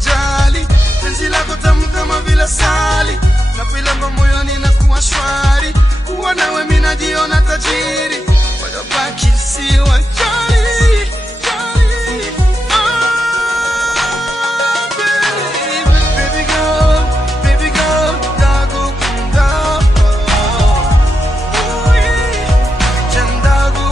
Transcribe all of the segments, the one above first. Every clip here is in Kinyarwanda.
자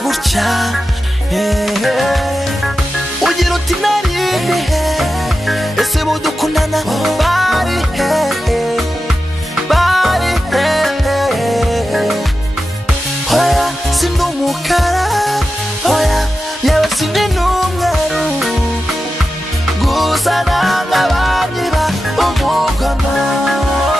gutya. Ugira uti narindi he ese budukundana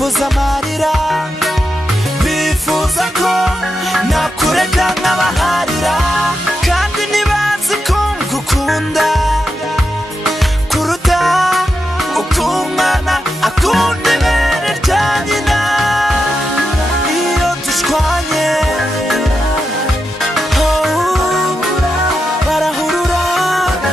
n'abifuza amarira bifuza ko nakureka nkabaharira.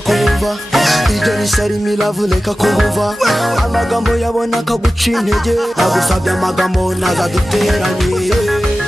Kumva iryo ni sharimi reka kumva amagambo yabona akaguca intege agusabye amagambo nazaduteranye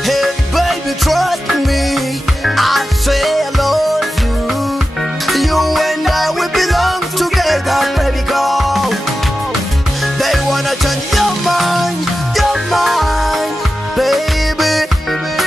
Hey baby trust me. I say I love you. You and I we belong together baby girl. They wanna change your mind, your mind Baby.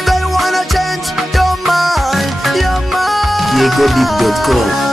They wanna change your mind, your mind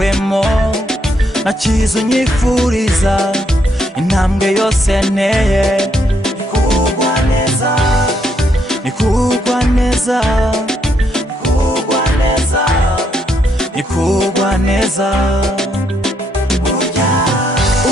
amahwemo nta cyiza unyifuriza intambwe yose nteye. Ni kugwa neza ni kugwa neza ni kugwa neza ni kugwa neza.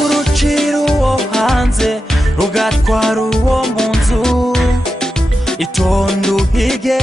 Urucira uwo hanze rugatwara uwo mu nzu. Itonde uhige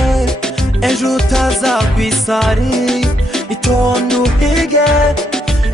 ejo utazagwa isari. Itonde uhige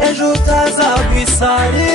ejo utazagwa isari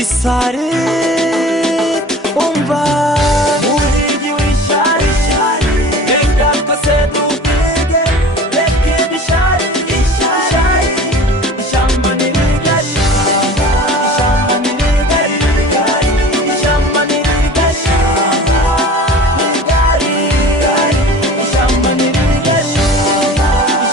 isari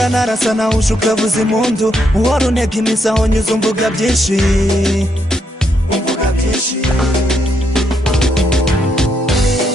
ndahora narasa nawuje ukavuza impundu uhora unebye iminsi aho nyuze umvuga byinshi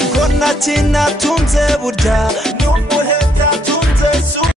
ngo nta kintu natunze burya ni umuhe byatunze suwe.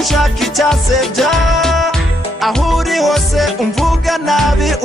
Ushaka icyasebya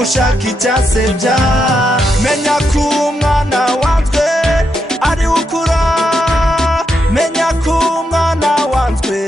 ushaka icyasebya menya ko umwana wanzwe ari we ukura. Menya ko umwana wanzwe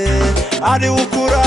ari we ukura.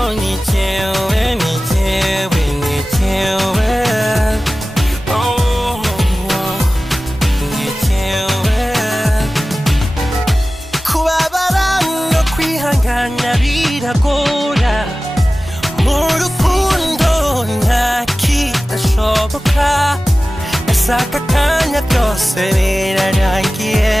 gusa aka kanya byose birarangiye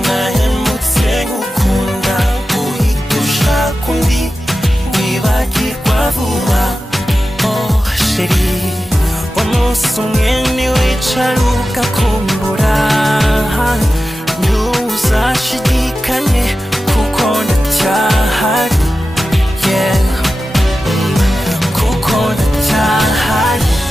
mwahemutse gukunda uhita ushaka undi wibagirwa vuba oh sheri umunsi umwe ntiwicara ugakumbura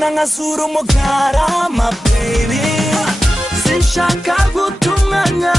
nangasura umugarama baby sinshaka guta umwanya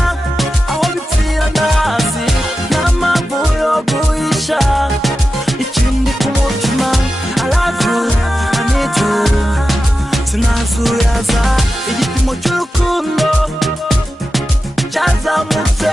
aho bipfira ndahazi n'amamvu yo guhisha ikindi ku mutima aravu anitu sinazuraza igipimo cy'urukundo cyazamutse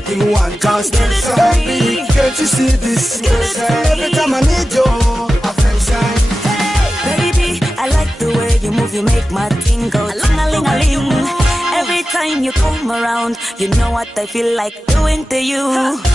everything you want. Cause baby, can't you see this? Every time I need your affection. Baby, I like the way you move, you make my thing go ting-a-ling-a-ling. Every time you come around, you know what I feel like doing to you.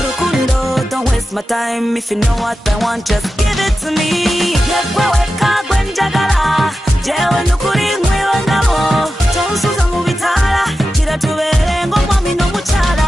Rukundo, don't waste my time. If you know what I want, just give it to me. Yekweweka gwenjagala, jewe nukuri nkwiwe ngabo. Tonsuza mu bitara, kiratubere ng'omwami n'omukyala.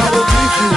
I will give you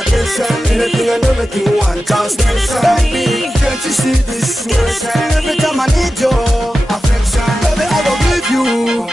attention, anything and everything you want. Cause baby, can't you see this? Every time I need your affection. Baby, I will give you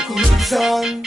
conclusion,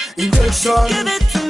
Give it to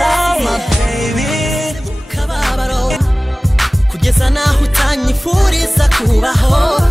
kubaho.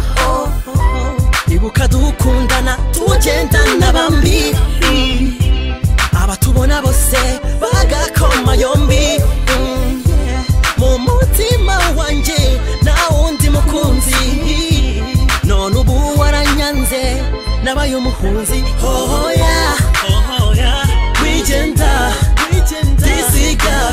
Ibuka dukundana tugendana bambi. Abatubona bose bagakoma yombi. Mu mutima wanjye wundi mukunzi. None ubu waranyanze nabaye umuhunzi hoya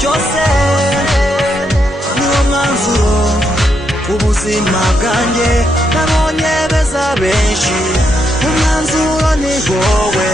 cyose niwo mwanzuro ubuzima bwanjye nabonye beza benshi. Umwanzuro ni wowe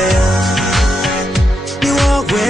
ni wowe.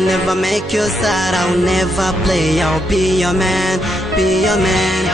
I'll never make you sad, I'll never play, I'll be your man, be your man.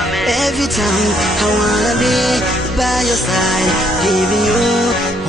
Every time I wanna be by your side, giving you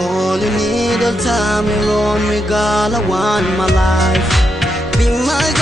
all you need, all time you own me, girl, I want my life. Be my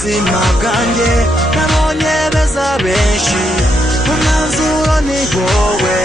ubuzima bwanjye nabonye beza benshi. Umwanzuro ni wowe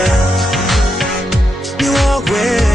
ni wowe.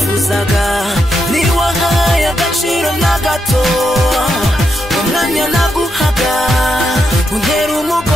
nifuzaga ntiwahaye agaciro na gato umwanya naguhaga untera umugore.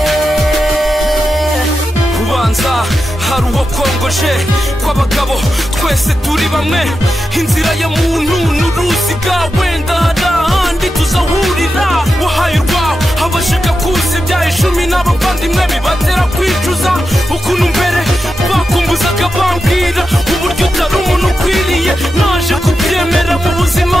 bajyaga bambwira uburyo utari umuntu ukwiriye. Naje kubyemera mu buzima.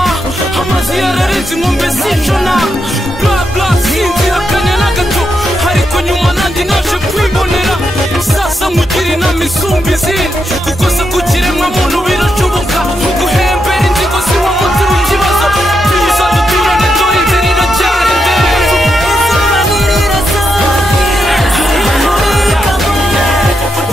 Amazi yarareze inkombe z'ijana bla bla sinziragane na gato. Ariko nyuma nanjye naje kwibonera. Sasa nkugira inama isumba izindi. Gukosa ku kiremwa muntu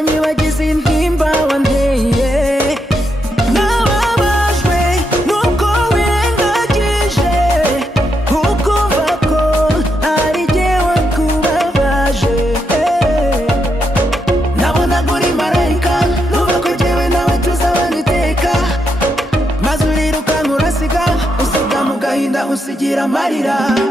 on you, I just.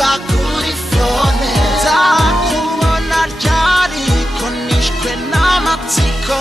Nkumva kuri fone nzakubona ryari ko nishwe n'amatsiko.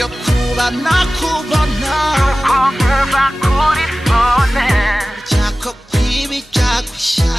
Yo kuba nakubona uko nkumva kuri fone cyako kwibi cyagushya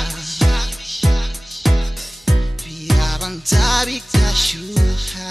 birabanza bigashyuha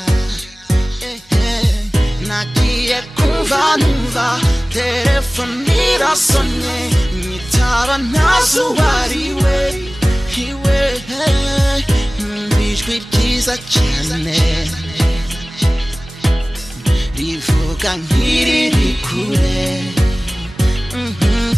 nagiye kumva numva. Telefone irasonye. Nyitaba ntazi uwo ari we iwe numva ijwi ryiza cyane rivuga nk'iriri kure Mhm.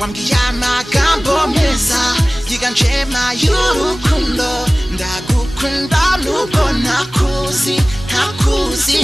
wambwiye amagambo meza yiganjema y'urukundo ndagukunda nubwo ntakuzi ntakuzi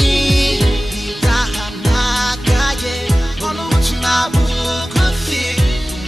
birahamagaye mbona ubutumwa bugufi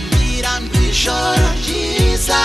mbwira ngo ijoro ryiza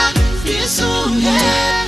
rizuye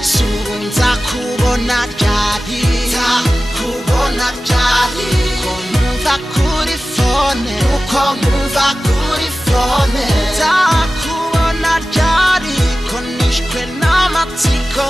subu nzakubona ryari nzakubona ryari ko numva kuri fone uko numva kuri fone nzakubona ryari ko nishwe n'amatsiko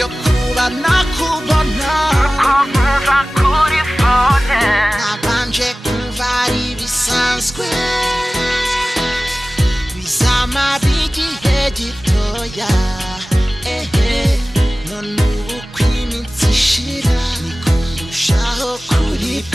yo kuba nakubona uko numva kuri fone nabanje kumva ari bisanzwe bizamara igihe gitoya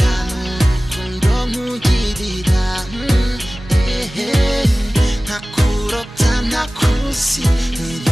n'urukundo nkugirira. Mm,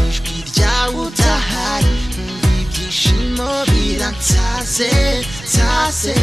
ijwi ryawe udahari. Ibyishimo biransaze nsaze.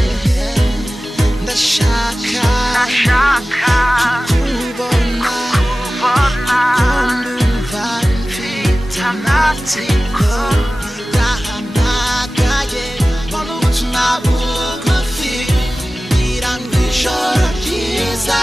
Ndashaka kukubona. Amatsiko birahamagaye mbona ubutumwa bugufi mbwira ngo ijoro ryiza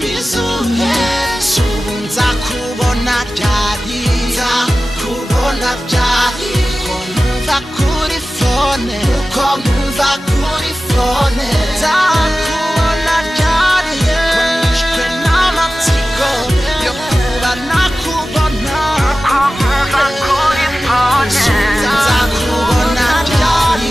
rizuhe suba ryari kubona byari ko numva kuri fone ko numva kuri fone nzakubona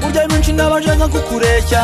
burya benshi n'abashaka kukureshya.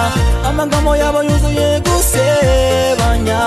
Amagambo yabo yuzuye gusebanya.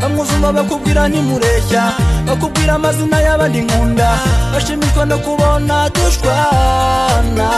Bamwe uzumva bakubwira ntimureshya. Bakubwira amazina y'abandi nkunda bashimishwa no kubona dushwana.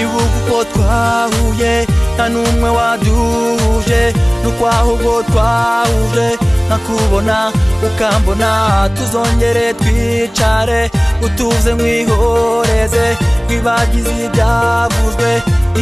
Ibuka uko twahuye nta n'umwe waduhuje n'ukwaho ubwo twahuje. Nkakubona ukambona tuzongere twicare utuze mwihoreze twibagize ibyavuzwe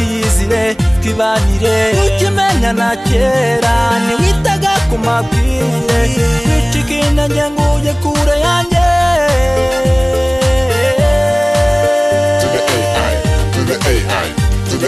iyizire twibanire. Ukimenya na kera ntiwitaga ku mabwire wicika intege ngo ujye kure yanjye.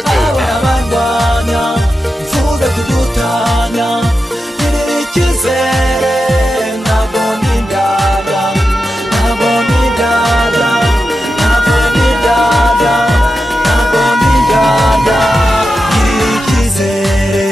Abana barwanya bifuza kudutanya. ngikuphikizele nabona indala nabona indala nabona indala nabona indala ngikizele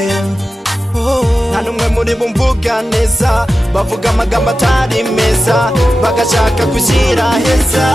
oh. nta n'umwe muri bumvuga neza bavuga amagambo atari meza bagashaka gushyira heza.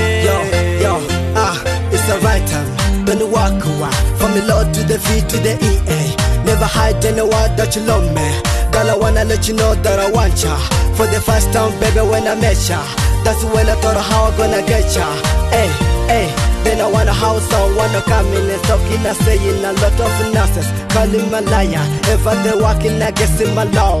Away. From the Lord to the V to the EA. Never hide any word that you love me. Girl, I wanna let you know that I want ya. For the first time, baby, when I met ya. That's when I thought how I gonna get ya. Hey, hey. Then I wanna house, I wanna come in and talking and saying a lot of nonsense. Calling my liar. If I they walking against my law.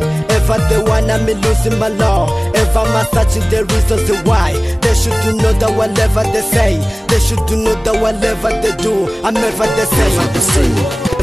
I they wanna me losing my law. If I'm searching the reasons why. They should know that whatever they say. They should know that whatever they do. I'm never the same.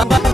icyizere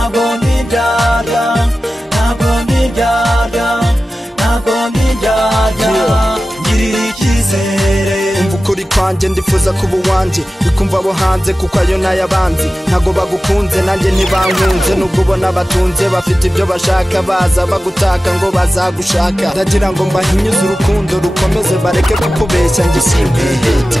ukuri kwanjye ndifuza kuba uwanjye bikumva abo hanze kuko ayo n'ay'abandi ntago bagukunze nanjye ntibankunze nubwo ubona batunze bafite ibyo bashaka baza bagutaka ngo bazagushaka. Ndagira ngo mbahinyuze urukundo rukomeze bareke kukubeshya njye simpeheta.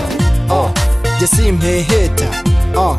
Oh, njye simpeheta. Oh.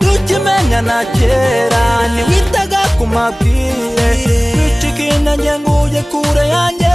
tukimenya na kera ntiwitaga ku mabwire. Wicika intege ngo ujye kure yanjye.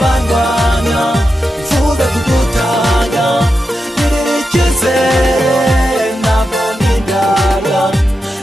n'abarwanya mvuga kugutanya nirerekeze ntabwo nidada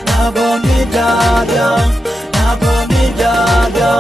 ntabwo nidada ntabwo nidada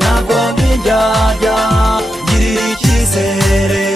ntabwo nidada girira icyizere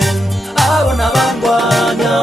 abona barwanya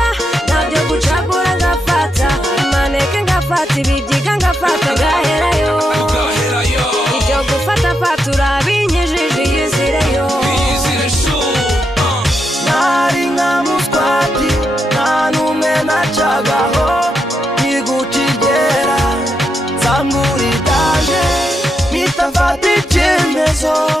pasó,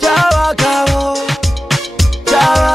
ya lo acabó, ya.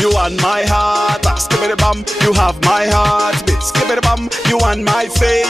You want my heart, skibbity bum, you have my heart, skibbity bum, you want my favor,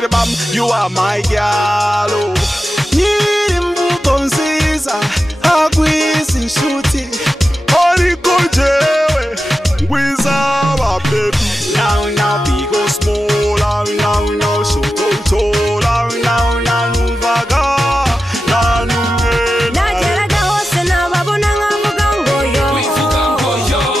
the bum, you are my gal. Oh. Nilimbu bonziza, agwizi shoot.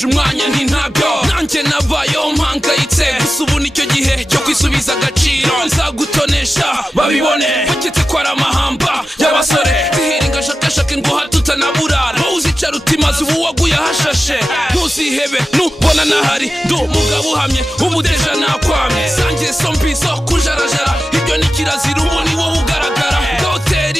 Natakaje umwanya ntabyo. Nanjye nabayeho mpangayitse gusa ubu ni cyo gihe cyo kwisubiza agaciro. Nzagutonesha babibone. Baketse ko ari amahamba y'abasore? Zihiringa shakashake ngo hato utanaburara wowe uzicara utimaze ubu waguye ahashashe ntuzihebe nubona nahari. Ndi umugabo uhamye umudeja nakwamye sangiye so mbi zo kujarajara. Ibyo ni kirazira ubu ni wowe ugaragara. Ndotera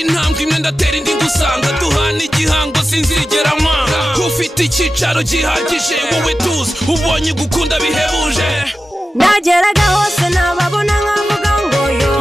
intambwe imwe ndatera indi ngusanga. Duhana nkwanga icyicaro gihagije wowe tuzi ubonye gukunda bihebuje. Nageraga hose nababona nkavuga ngo yo.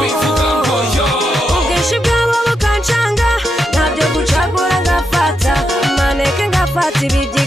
Ubwinshi bwabo bukancanga ntabyo gucagura ngafata. Maneke ngafata ibibyiga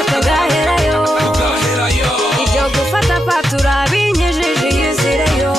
ibibyiga ngafata gaherayo ibyo gufata fatura binyejeje yuzireyo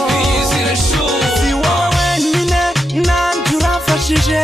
si wowe wenyine nanjye uramfashije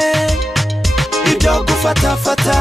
ibyo gufatafata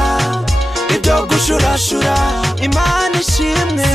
ibyo gushurashura. Imana ishimwe.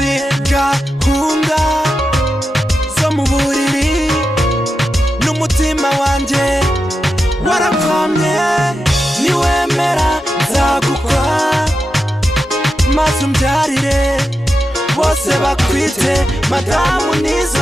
Madamu nizo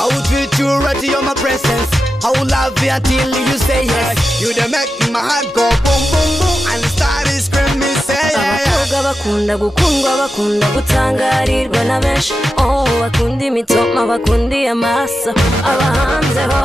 I will treat you right to your my presence. I will love you until you say yes. You the make my heart go boom boom boom and start screaming say yeah, yeah. abakobwa bakunda gukundwa bakunda gutangarirwa na benshi oh bakunda imitoma bakunda iy'amaso abahanzeho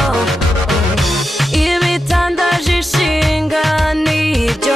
ibitandaje ishinga nibyo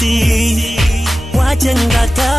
umunsi wagendaga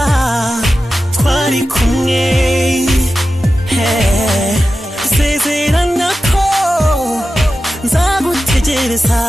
twari kumwe. Sezerana ko nzagutegereza.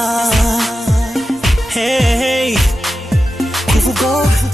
Kuva ubwo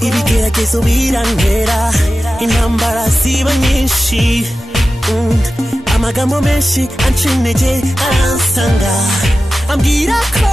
ibigeragezo birantera. Intambara ziba nyinshi. Mm, amagambo menshi anca intege aransanga. Ambwira ko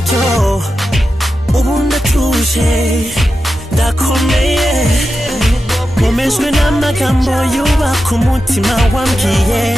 ni byo ubu ndatuje ndakomeye. Nkomejwe n'amagambo yubaka umutima wambwiye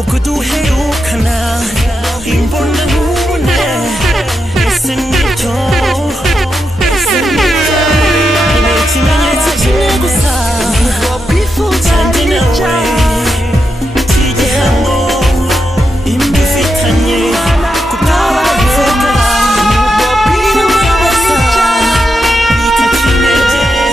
ubwo duherukana imbona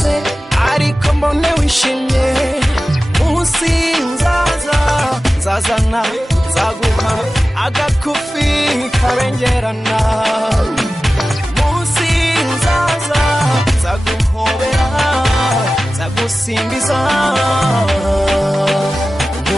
cyose ariko mbone wishimye munsi nzaza nzazana nzaguha agakufi kabengerana munsi nzaza nzaguhobera nzagusimbiza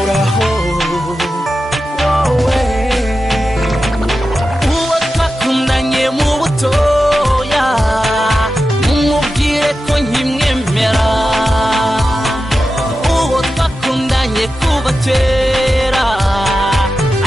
uraho kera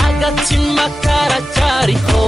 agatima karacyariho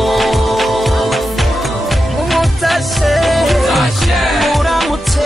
mutashe muramutse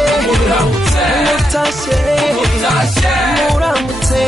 mutashe muramutse.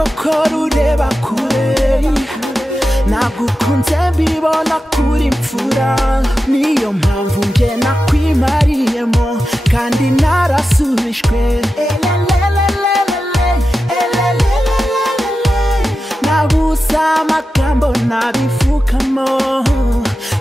Koko rureba kure nagukunze mbibona kuri mfura. Niyo mpamvu nge nakwimariyemo kandi narasubijwe. Nabuze amagambo nabivugamo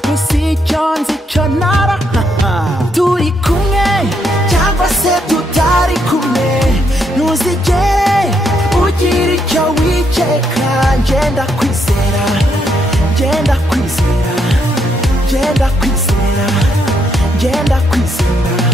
gusa icyo nzi cyo narahaha turi kumwe cyangwa se tutari kumwe. Ntuzigere icyo wiceka ngenda kwizera ngenda kwizera ngenda kwizera ngenda kwizera.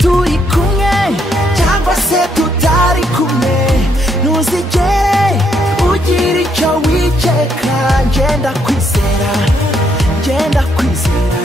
Turi kumwe cyangwa se tutari kumwe ntuzigere ugira icyo wiceka ngenda kwizera ngenda kwizera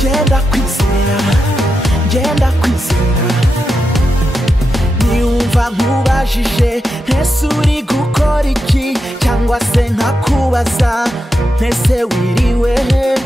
ngenda kwizera ngenda kwizera. Niyumva nkubajije ntese uri gukora iki? Cyangwa se nkakubaza? Ntese wiriwe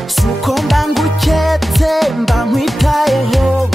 si uko mba nguketse mba nkwitayeho.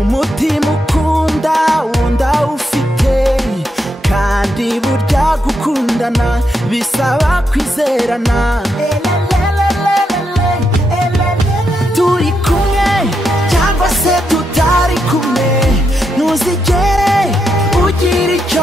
Umutima ukunda wunda ufite. Kandi burya gukundana bisaba kwizerana.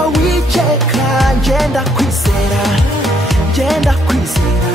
Wiceka ngenda kwizera ngenda kwizera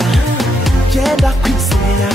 ngenda kwizera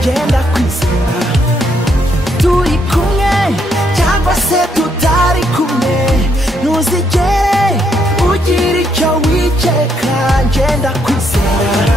ngenda kwizera. Turi kumwe cyangwa se tutari kumwe ntuzigere ugira icyo wiceka ngenda kwizera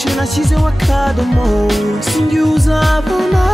ntacyo nashyizeho akadomo sinjye uzabona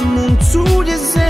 umunsi ugeze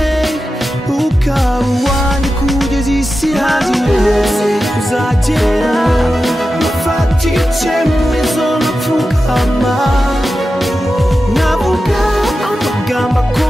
ukaba uwanjye kugeza isi yazimye uzagera ufata icyemezo no pfukama navuga amagambo akora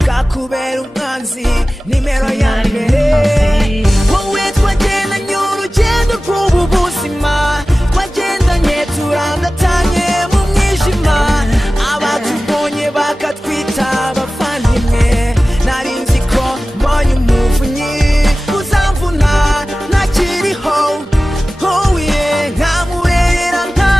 bwakubera umwanzi nimero ya mbere.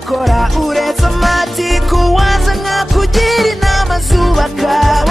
Cyokora uretse amatiku waza nkakugira inama zubaka.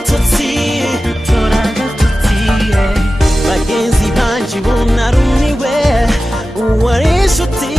Agatotsi natora agatotsi bagenzi banje bunarumiwe uwari inshuti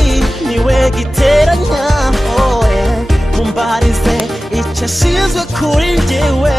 ni we giteranya oe mumbarize icyo ashinzwe kuri njyewe